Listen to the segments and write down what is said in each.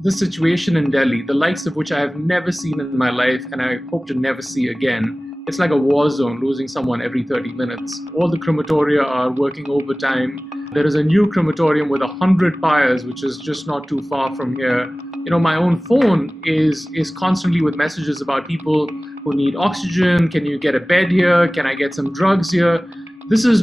This situation in Delhi, the likes of which I have never seen in my life and I hope to never see again, it's like a war zone, losing someone every 30 minutes. All the crematoria are working overtime. There is a new crematorium with 100 pyres, which is just not too far from here. You know, my own phone is, is constantly with messages about people who need oxygen. Can you get a bed here? Can I get some drugs here? This is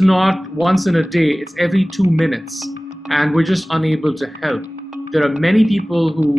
not once in a day, it's every two minutes. And we're just unable to help there are many people who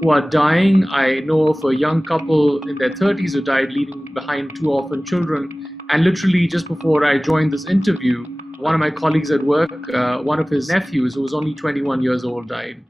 who are dying. I know of a young couple in their 30s who died, leaving behind two orphan children. And literally, just before I joined this interview, one of my colleagues at work, uh, one of his nephews, who was only 21 years old, died.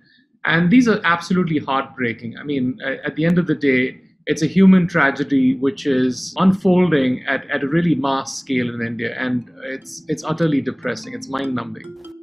And these are absolutely heartbreaking. I mean, at the end of the day, it's a human tragedy which is unfolding at, at a really mass scale in India, and it's it's utterly depressing. It's mind numbing.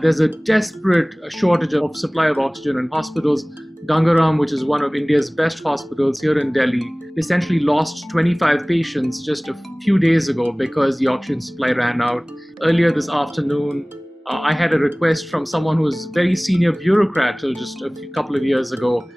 There's a desperate shortage of supply of oxygen in hospitals. Gangaram, which is one of India's best hospitals here in Delhi, essentially lost 25 patients just a few days ago because the oxygen supply ran out. Earlier this afternoon, uh, I had a request from someone who was very senior bureaucrat till just a few, couple of years ago.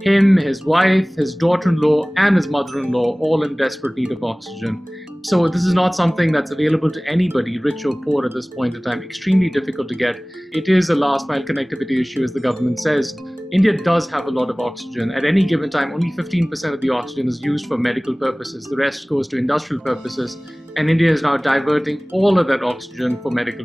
Him, his wife, his daughter-in-law, and his mother-in-law all in desperate need of oxygen. So this is not something that's available to anybody, rich or poor, at this point in time. Extremely difficult to get. It is a last mile connectivity issue, as the government says. India does have a lot of oxygen. At any given time, only 15% of the oxygen is used for medical purposes. The rest goes to industrial purposes. And India is now diverting all of that oxygen for medical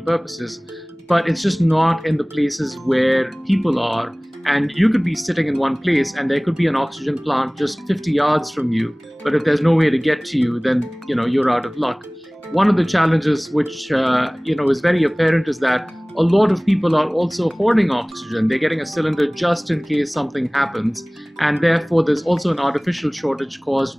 purposes. But it's just not in the places where people are and you could be sitting in one place and there could be an oxygen plant just 50 yards from you. But if there's no way to get to you then you know you're out of luck. One of the challenges which uh, you know is very apparent is that a lot of people are also hoarding oxygen. They're getting a cylinder just in case something happens. And therefore there's also an artificial shortage caused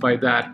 by that.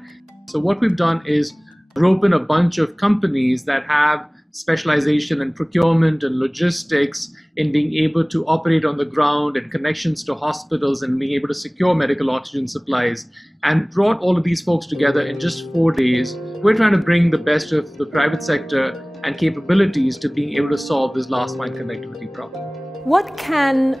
So what we've done is rope in a bunch of companies that have specialization in procurement and logistics in being able to operate on the ground and connections to hospitals and being able to secure medical oxygen supplies and brought all of these folks together in just four days. We're trying to bring the best of the private sector and capabilities to being able to solve this last mile connectivity problem. What can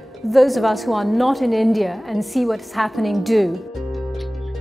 those of us who are not in India and see what's happening do?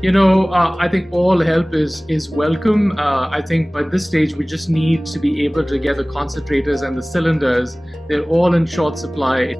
You know, uh, I think all help is is welcome. Uh, I think at this stage we just need to be able to get the concentrators and the cylinders. They're all in short supply.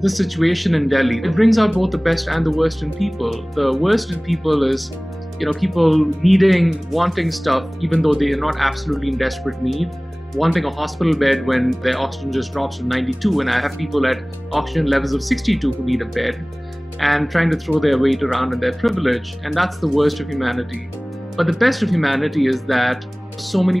The situation in Delhi it brings out both the best and the worst in people. The worst in people is, you know, people needing, wanting stuff even though they are not absolutely in desperate need wanting a hospital bed when their oxygen just drops to 92 and I have people at oxygen levels of 62 who need a bed and trying to throw their weight around and their privilege. And that's the worst of humanity. But the best of humanity is that so many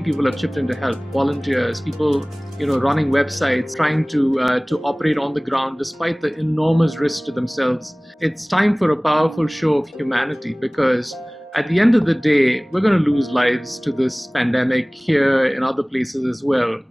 people have chipped in to help volunteers people you know running websites trying to uh, to operate on the ground despite the enormous risk to themselves it's time for a powerful show of humanity because at the end of the day we're going to lose lives to this pandemic here in other places as well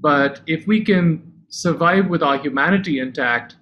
but if we can survive with our humanity intact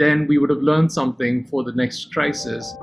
then we would have learned something for the next crisis.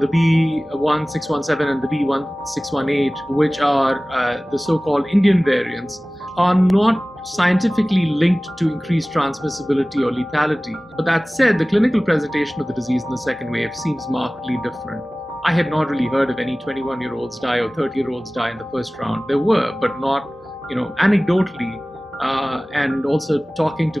The B1617 and the B1618, which are uh, the so called Indian variants, are not scientifically linked to increased transmissibility or lethality. But that said, the clinical presentation of the disease in the second wave seems markedly different. I had not really heard of any 21 year olds die or 30 year olds die in the first round. There were, but not, you know, anecdotally, uh, and also talking to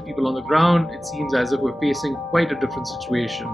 people on the ground, it seems as if we're facing quite a different situation.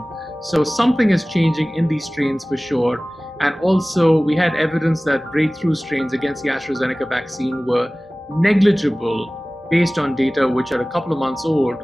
So something is changing in these strains for sure. And also, we had evidence that breakthrough strains against the AstraZeneca vaccine were negligible based on data which are a couple of months old.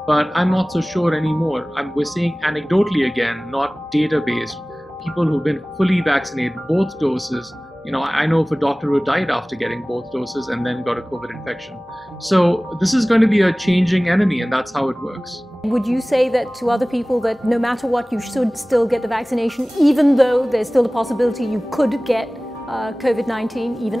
But I'm not so sure anymore. I'm, we're seeing anecdotally again, not data based. People who've been fully vaccinated, both doses, you know, I know of a doctor who died after getting both doses and then got a COVID infection. So this is going to be a changing enemy, and that's how it works. Would you say that to other people that no matter what, you should still get the vaccination, even though there's still a possibility you could get uh, COVID 19 even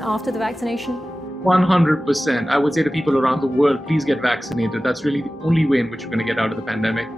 after the vaccination? 100%. I would say to people around the world, please get vaccinated. That's really the only way in which you're going to get out of the pandemic.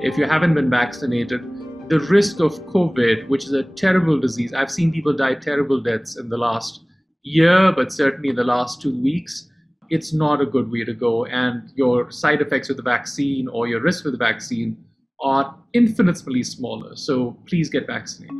If you haven't been vaccinated, the risk of COVID, which is a terrible disease, I've seen people die terrible deaths in the last year, but certainly in the last two weeks. It's not a good way to go. And your side effects with the vaccine or your risk with the vaccine are infinitely smaller. So please get vaccinated.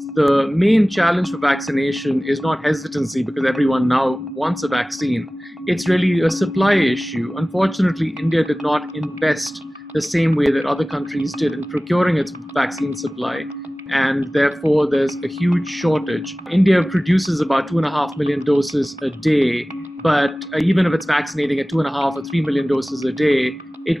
The main challenge for vaccination is not hesitancy because everyone now wants a vaccine. It's really a supply issue. Unfortunately, India did not invest the same way that other countries did in procuring its vaccine supply and therefore there's a huge shortage. India produces about two and a half million doses a day, but uh, even if it's vaccinating at two and a half or three million doses a day, it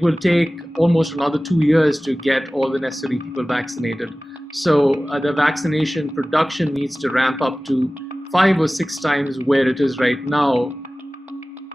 will take almost another two years to get all the necessary people vaccinated. So uh, the vaccination production needs to ramp up to five or six times where it is right now.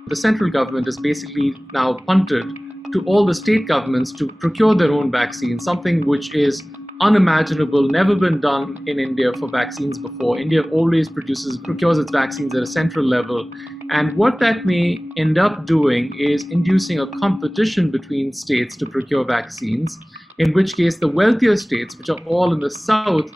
The central government is basically now punted to all the state governments to procure their own vaccines, something which is unimaginable, never been done in India for vaccines before. India always produces, procures its vaccines at a central level. And what that may end up doing is inducing a competition between states to procure vaccines, in which case the wealthier states, which are all in the south,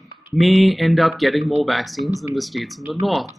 may end up getting more vaccines than the states in the north.